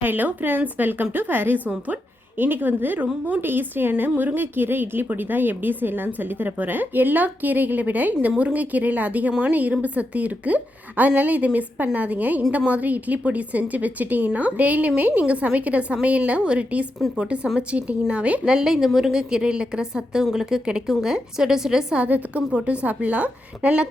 hello friends welcome to Faris home food இன்றைக்கி வந்து ரொம்ப டேஸ்டியான முருங்கைக்கீரை இட்லி பொடி தான் எப்படி செய்யலாம்னு சொல்லி போகிறேன் எல்லா கீரைகளை விட இந்த முருங்கைக்கீரையில் அதிகமான இரும்பு சத்து இருக்குது அதனால் இதை மிஸ் பண்ணாதீங்க. இந்த மாதிரி இட்லி பொடி செஞ்சு வச்சுட்டிங்கன்னா டெய்லியுமே நீங்கள் சமைக்கிற சமையலில் ஒரு டீஸ்பூன் போட்டு சமைச்சிட்டிங்கனாவே நல்ல இந்த முருங்கைக்கீரையில் இருக்கிற சத்து உங்களுக்கு கிடைக்குங்க. சுட சுட சாதத்துக்கும் போட்டு சாப்பிட்லாம். நல்லா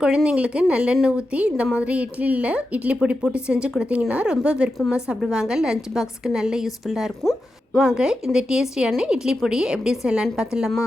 குழந்தைங்களுக்கு நல்லெண்ணெய் ஊற்றி இந்த மாதிரி இட்லியில் இட்லி பொடி போட்டு செஞ்சு கொடுத்தீங்கன்னா ரொம்ப விருப்பமாக சாப்பிடுவாங்க. லஞ்ச் பாக்ஸுக்கு நல்ல யூஸ்ஃபுல்லாக இருக்கும். வாங்க இந்த டேஸ்டியான இட்லி பொடியை எப்படி செய்யலான்னு பார்த்துலாமா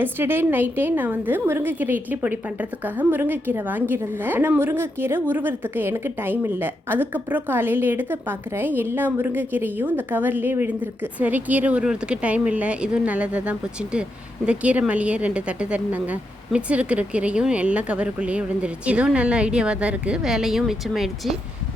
எஸ்டர்டே நைட்டே நான் வந்து முருங்கைக்கீரை இட்லி பொடி பண்ணுறதுக்காக முருங்கைக்கீரை வாங்கியிருந்தேன். ஆனால் முருங்கைக்கீரை உருவறதுக்கு எனக்கு டைம் இல்லை. அதுக்கப்புறம் காலையில் எடுத்து பார்க்குறேன். எல்லா முருங்கைக்கீரையும் இந்த கவர்லேயே விழுந்திருக்கு. சரி கீரை உருவறதுக்கு டைம் இல்லை. இதுவும் நல்லதை தான் போச்சுட்டு இந்த கீரை மல்லியை ரெண்டு தட்டு தட்டினாங்க. மிச்சம் இருக்கிற கீரையும் எல்லாம் கவருக்குள்ளேயே விழுந்துருச்சு. இதுவும் நல்ல ஐடியாவாக தான் இருக்குது வேலையும் மிச்சமாயிடுச்சு.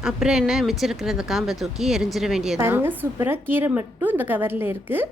அப்புறம் என்ன மிச்சம் இருக்கிற அந்த காம்பை தூக்கி எரிஞ்சிட வேண்டியது பாருங்க சூப்பராக கீரை மட்டும் இந்த கவரில் இருக்குது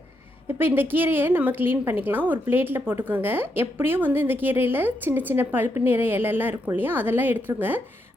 இப்போ இந்த கீரையை நம்ம க்ளீன் பண்ணிக்கலாம். ஒரு பிளேட்டில் போட்டுக்கோங்க. எப்படியும் வந்து இந்த கீரையில் சின்ன சின்ன பழுப்பு நிற இலையெல்லாம் இருக்கும் இல்லையா? அதெல்லாம் எடுத்துருங்க.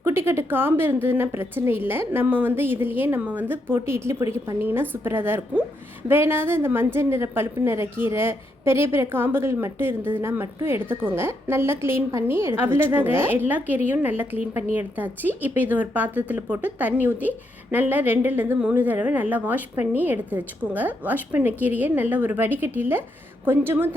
குட்டி கட்டு காம்பு இருந்ததுன்னா பிரச்சனை இல்லை. நம்ம வந்து இதுலேயே நம்ம வந்து போட்டு இட்லி பொடிக்க பண்ணிங்கன்னா சூப்பராக தான் இருக்கும். வேணாத இந்த மஞ்சள் நிற பழுப்பு நிற கீரை பெரிய பெரிய காம்புகள் மட்டும் இருந்ததுன்னா மட்டும் எடுத்துக்கோங்க. நல்லா க்ளீன் பண்ணி எடுத்து அவ்வளோதாங்க எல்லா கீரையும் நல்லா க்ளீன் பண்ணி எடுத்தாச்சு. இப்போ இது ஒரு பாத்திரத்தில் போட்டு தண்ணி ஊற்றி நல்லா ரெண்டுலேருந்து மூணு தடவை நல்லா வாஷ் பண்ணி எடுத்து வச்சுக்கோங்க. வாஷ் பண்ண கீரையை நல்ல ஒரு வடிகட்டியில் கொஞ்சமும்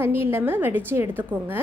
தண்ணி இல்லாமல் வடித்து எடுத்துக்கோங்க.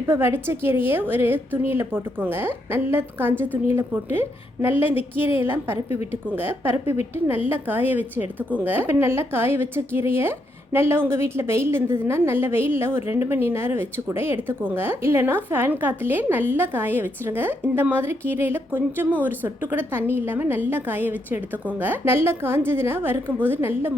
இப்போ வடித்த கீரையை ஒரு துணியில் போட்டுக்கோங்க. நல்ல காஞ்ச துணியில் போட்டு நல்லா இந்த கீரையெல்லாம் பரப்பி விட்டுக்கோங்க. பரப்பி விட்டு நல்லா காய வச்சு எடுத்துக்கோங்க. இப்போ நல்லா காய வச்ச கீரையை நல்லா உங்கள் வீட்டில் வெயில் இருந்ததுன்னா நல்ல வெயிலில் ஒரு ரெண்டு மணி நேரம் வச்சு கூட எடுத்துக்கோங்க. இல்லைனா ஃபேன் காற்றுலேயே நல்லா காய வச்சுருங்க. இந்த மாதிரி கீரையில் கொஞ்சமாக ஒரு சொட்டு கூட தண்ணி இல்லாமல் நல்லா காய வச்சு எடுத்துக்கோங்க. நல்லா காஞ்சதுன்னா வறுக்கும் போது நல்ல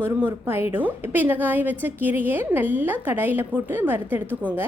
மொறுமொறுப்பாயிடும். இப்போ இந்த காய வச்ச கீரையை நல்லா கடாயில் போட்டு வறுத்து எடுத்துக்கோங்க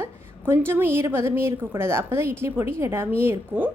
கொஞ்சமும் ஈரப்பதமே இருக்கக்கூடாது. அப்போ தான் இட்லி பொடி கெடாமையே இருக்கும்.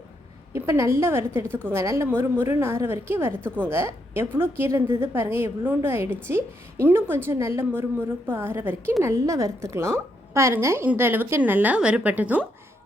இப்போ நல்லா வறுத்து எடுத்துக்கோங்க. நல்ல மொறு மொறுன்னு ஆற வரைக்கும் வறுத்துக்கோங்க. எவ்வளோ கீரை இருந்தது பாருங்கள் எவ்வளோண்டு ஆயிடுச்சு. இன்னும் கொஞ்சம் நல்ல மொறு மொறுப்பு ஆற வரைக்கும் நல்லா வறுத்துக்கலாம். பாருங்கள் இந்த அளவுக்கு நல்லா வறுபட்டதும்.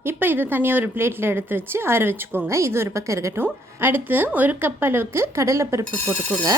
இப்போ இது தனியாக ஒரு பிளேட்டில் எடுத்து வச்சு ஆற வச்சுக்கோங்க. இது ஒரு பக்கம் இருக்கட்டும். அடுத்து ஒரு கப் அளவுக்கு கடலைப்பருப்பு போட்டுக்கோங்க.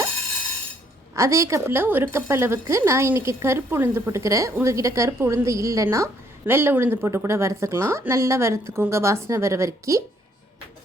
அதே கப்பில் ஒரு கப் அளவுக்கு நான் இன்றைக்கி கருப்பு உளுந்து போட்டுக்கிறேன். உங்ககிட்ட கருப்பு உளுந்து இல்லைன்னா வெள்ளை உளுந்து போட்டு கூட வறுத்துக்கலாம். நல்லா வறுத்துக்கோங்க வாசனை வர வரைக்கும்.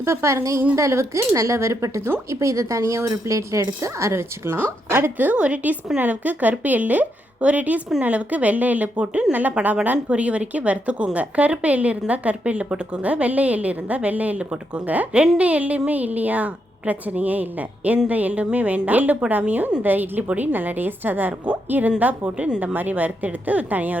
இப்போ பாருங்கள் இந்த அளவுக்கு நல்லா வறுப்பட்டதும் இப்போ இதை தனியாக ஒரு பிளேட்டில் எடுத்து அர வச்சுக்கலாம். அடுத்து ஒரு டீஸ்பூன் அளவுக்கு கருப்பு எள்ளு ஒரு டீஸ்பூன் அளவுக்கு வெள்ளை எள்ளு போட்டு நல்லா படாபடான்னு பொரிய வரைக்கும் வறுத்துக்கோங்க. கருப்பு எள்ளு இருந்தால் கருப்பு எள்ளு போட்டுக்கோங்க வெள்ளை எள்ளு இருந்தால் வெள்ளை எள்ளு போட்டுக்கோங்க. ரெண்டு எள்ளுமே இல்லையா? பிரச்சனையே இல்லை. எந்த எள்ளுமே வேண்டாம். எள்ளு போடாமையும் இந்த இட்லி பொடி நல்லா டேஸ்ட்டாக தான் இருக்கும். இருந்தால் போட்டு இந்த மாதிரி வறுத்து எடுத்து தனியாக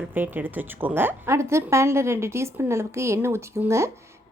ஒரு பிளேட் எடுத்து வச்சுக்கோங்க. அடுத்து பேனில் ரெண்டு டீஸ்பூன் அளவுக்கு எண்ணெய் ஊற்றிக்கோங்க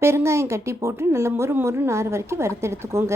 பெருங்காயம் கட்டி போட்டு நல்லா முறு முறு நார் வரைக்கும் வறுத்து எடுத்துக்கோங்க.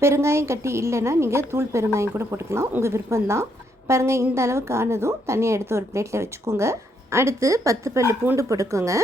பெருங்காயம் கட்டி இல்லைன்னா நீங்கள் தூள் பெருங்காயம் கூட போட்டுக்கலாம். உங்கள் விருப்பம்தான். பாருங்கள் இந்த அளவுக்கு ஆனதும் தனியாக எடுத்து ஒரு பிளேட்டில் வச்சுக்கோங்க. அடுத்து பத்து பல்லு பூண்டு போட்டுக்கோங்க.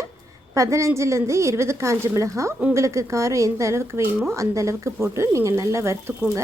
பதினஞ்சுலேருந்து இருபது காஞ்ச மிளகாய் உங்களுக்கு காரம் எந்த அளவுக்கு வேணுமோ அந்த அளவுக்கு போட்டு நீங்கள் நல்லா வறுத்துக்கோங்க.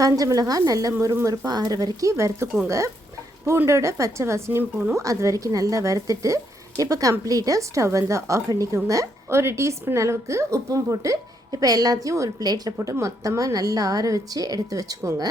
காஞ்ச மிளகாய் நல்லா முறுமுறுப்பாக ஆறு வரைக்கும் வறுத்துக்கோங்க. பூண்டோட பச்சை வாசனையும் போகணும். அது வரைக்கும் நல்லா வறுத்துட்டு இப்போ கம்ப்ளீட்டாக ஸ்டவ் வந்து ஆஃப் பண்ணிக்கோங்க. ஒரு டீஸ்பூன் அளவுக்கு உப்பும் போட்டு இப்போ எல்லாத்தையும் ஒரு பிளேட்டில் போட்டு மொத்தமாக நல்லா ஆற வச்சு எடுத்து வச்சுக்கோங்க.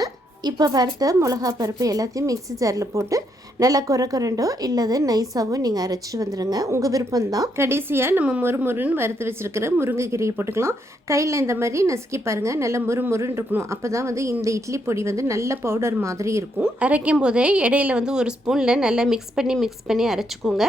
இப்போ வறுத்த மிளகா பருப்பு எல்லாத்தையும் மிக்ஸி ஜாரில் போட்டு நல்லா குறை குரண்டோ இல்லது நைஸாகவும் நீங்கள் அரைச்சிட்டு வந்துடுங்க உங்கள் விருப்பம் தான் கடைசியாக நம்ம முறுமுறுன்னு வறுத்து வச்சுருக்கிற முருங்கைக்கீரையை போட்டுக்கலாம். கையில் இந்த மாதிரி நசுக்கி பாருங்கள் நல்லா முறுமுறுன்னு இருக்கணும். அப்போ தான் வந்து இந்த இட்லி பொடி வந்து நல்ல பவுடர் மாதிரி இருக்கும். அரைக்கும் போதே இடையில வந்து ஒரு ஸ்பூனில் நல்லா மிக்ஸ் பண்ணி மிக்ஸ் பண்ணி அரைச்சிக்கோங்க.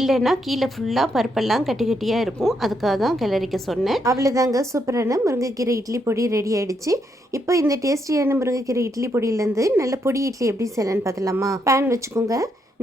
இல்லைன்னா கீழே ஃபுல்லாக பருப்பெல்லாம் கட்டி கட்டியாக இருக்கும். அதுக்காக தான் கிளறிக்க சொன்னேன். அவ்வளோதாங்க சூப்பரான முருங்கைக்கீரை இட்லி பொடி ரெடி ஆகிடுச்சு இப்போ இந்த டேஸ்டியான முருங்கைக்கீரை இட்லி பொடியிலேருந்து நல்ல பொடி இட்லி எப்படி செய்யலான்னு பார்த்துலாமா பேன் வச்சுக்கோங்க.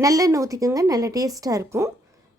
நல்லெண்ணெய் ஊற்றிக்கோங்க நல்ல டேஸ்ட்டாக இருக்கும்.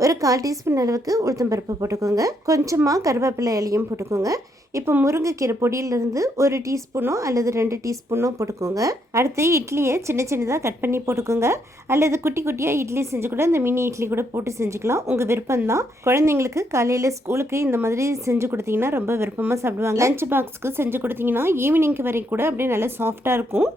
ஒரு கால் டீஸ்பூன் அளவுக்கு உளுத்தம்பருப்பு போட்டுக்கோங்க. கொஞ்சமாக கருவேப்பிலை இலையும் போட்டுக்கோங்க. இப்போ முருங்கைக்கீரை பொடியிலிருந்து ஒரு டீஸ்பூனோ அல்லது ரெண்டு டீஸ்பூனோ போட்டுக்கோங்க. அடுத்து இட்லியை சின்ன சின்னதாக கட் பண்ணி போட்டுக்கோங்க. அல்லது குட்டி குட்டியாக இட்லி செஞ்சு கூட இந்த மினி இட்லி கூட போட்டு செஞ்சுக்கலாம். உங்கள் விருப்பம் தான் குழந்தைங்களுக்கு காலையில் ஸ்கூலுக்கு இந்த மாதிரி செஞ்சு கொடுத்தீங்கன்னா ரொம்ப விருப்பமாக சாப்பிடுவாங்க. லஞ்ச் பாக்ஸ்க்கு செஞ்சு கொடுத்தீங்கன்னா ஈவினிங்க்கு வரைக்கும் கூட அப்படியே நல்லா சாஃப்டாக இருக்கும்.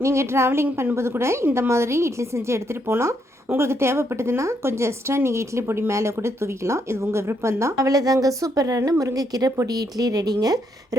நீங்கள் ட்ராவலிங் பண்ணும்போது கூட இந்த மாதிரி இட்லி செஞ்சு எடுத்துகிட்டு போகலாம் உங்களுக்கு தேவைப்பட்டதுன்னா கொஞ்சம் எக்ஸ்ட்ரா நீங்கள் இட்லி பொடி மேலே கூட தூவிக்கலாம். இது உங்கள் விருப்பம் தான் அவ்வளோதாங்க சூப்பரான முருங்கைக்கீரை பொடி இட்லி ரெடிங்க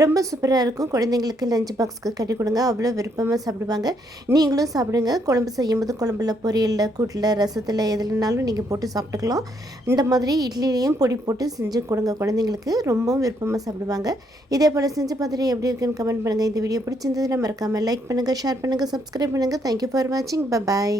ரொம்ப சூப்பராக இருக்கும். குழந்தைங்களுக்கு லஞ்ச் பாக்ஸ்க்கு கட்டி கொடுங்க. அவ்வளோ விருப்பமாக சாப்பிடுவாங்க. நீங்களும் சாப்பிடுங்க. குழம்பு செய்யும்போது குழம்புல பொரியலில் கூட்டில் ரசத்தில் எதுலனாலும் நீங்கள் போட்டு சாப்பிட்டுக்கலாம். இந்த மாதிரி இட்லிலையும் பொடி போட்டு செஞ்சு கொடுங்க. குழந்தைங்களுக்கு ரொம்பவும் விருப்பமாக சாப்பிடுவாங்க. இதே போல் செஞ்சு பார்த்துட்டு எப்படி இருக்குன்னு கமெண்ட் பண்ணுங்கள் இந்த வீடியோ பிடிச்சிருந்ததுன்னா மறக்காமல் லைக் பண்ணுங்கள் ஷேர் பண்ணுங்கள் சப்ஸ்கிரைப் பண்ணுங்கள் தேங்க்யூ ஃபார் வாட்சிங் பாய்